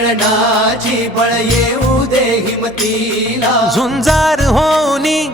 वळणाची बळ येऊ दे हिमतीला. झुंजार होनी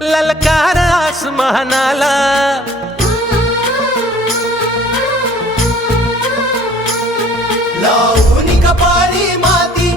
ललकार आसमानाला. माती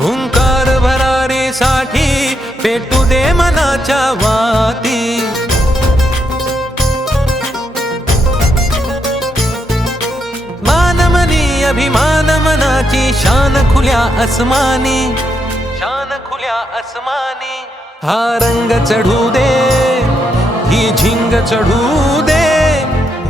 हुंकारसाठी पेटू दे मनाच्या वा मनाची शान खुल्या अस्मानी शान खुल्या अस्मानी हा रंग चढू दे ही झिंग चढू दे.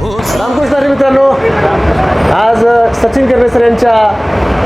हो रामकृष्ण मित्रांनो आज सचिन कर्णेसर यांच्या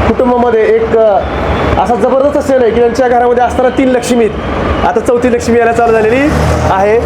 कुटुंबामध्ये एक असा जबरदस्त सण आहे की त्यांच्या घरामध्ये असताना तीन लक्ष्मी आता चौथी लक्ष्मी यायला चालू झालेली आहे.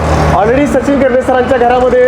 ऑलरेडी सचिन कर्णेसरांच्या घरामध्ये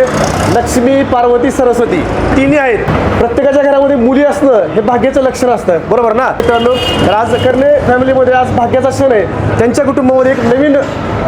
लक्ष्मी पार्वती सरस्वती तिन्ही आहेत. प्रत्येकाच्या घरामध्ये मुली असणं हे भाग्याचं लक्षण असतं. बरोबर ना? मित्रांनो तर आज कर्णे फॅमिलीमध्ये आज भाग्याचा क्षण आहे. त्यांच्या कुटुंबामध्ये एक नवीन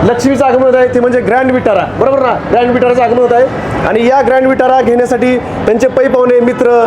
लक्ष्मीचं आगमन होत आहे. ते म्हणजे ग्रँड विटारा. बरोबर ना? ग्रँड विटाराचं आगमन होत आहे. आणि या ग्रँड विटारा घेण्यासाठी त्यांचे पै पाहुणे मित्र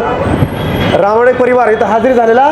रामाडे परिवार इथं हाजरी झालेला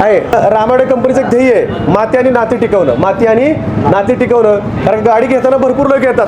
आहे. रामाडे कंपनीचं एक ध्येय आहे. माती आणि नाती टिकवणं. माती आणि नाती टिकवणं. कारण गाडी घेताना भरपूर लोक येतात.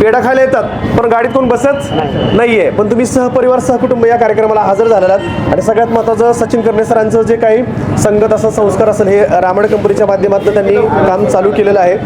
पेढा खायला येतात. पण गाडीत कोण बसत नाहीये. पण तुम्ही सहपरिवार सहकुटुंब या कार्यक्रमाला हजर झालेला आणि सगळ्यात महत्त्वाचं सचिन कर्णे सरांचं जे काही संगत असेल संस्कार असेल हे रामाडे कंपनीच्या माध्यमातून त्यांनी काम चालू केलेलं आहे.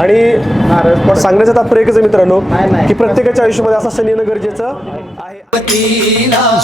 आणि सांगण्याचं तात्पर्य एकच मित्रांनो की प्रत्येकाच्या आयुष्यामध्ये असं शनी गरजेचं आहे.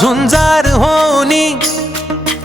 झुंजार होनी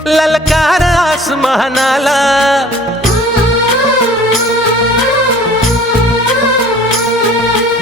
ललकार आसमानाला.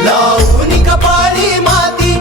लावून कपाळी माती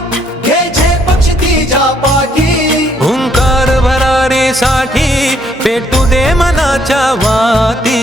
घे पक्ष तिच्या पाठी. हुंकार भरारीसाठी पेटू दे मनाच्या वाती.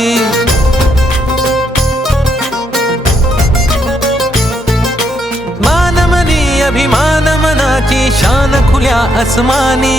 मानमनी अभिमान मनाची शान खुल्या अस्मानी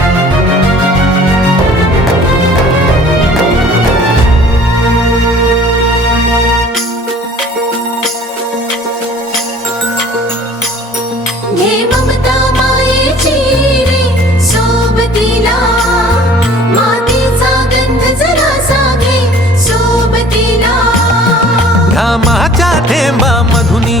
घामाच्या थेंबा मधुनी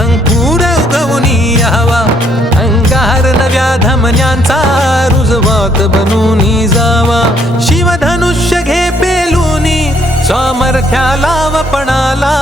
अंकुर उगवनी यावा. अंगार नव्या धमन्यांचा रुजवात बनूनी जावा. शिवधनुष्य घे पेलूनी सामर्थ्याला वपणाला.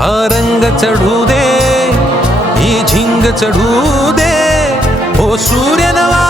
हा रंग चढू दे ही झिंग चढू दे. हो सूर्य नवा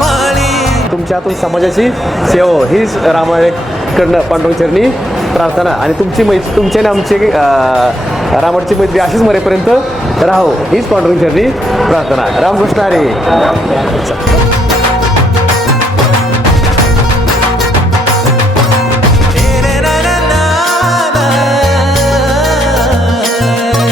भाळी तुमच्या हातून समाजाची सेवा हो, हीच रामायणकडनं पांडुरंगचरणी प्रार्थना. आणि तुमची मैत्री तुमची आणि आमची रामाची मैत्री अशीच मरेपर्यंत राहो. हीच पांडुरंगचरणी प्रार्थना. रामकृष्ण हरे.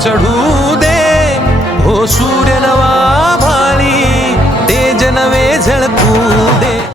चढू दे. हो सूर्य नवा भाळी. ते जनवे झळकू दे.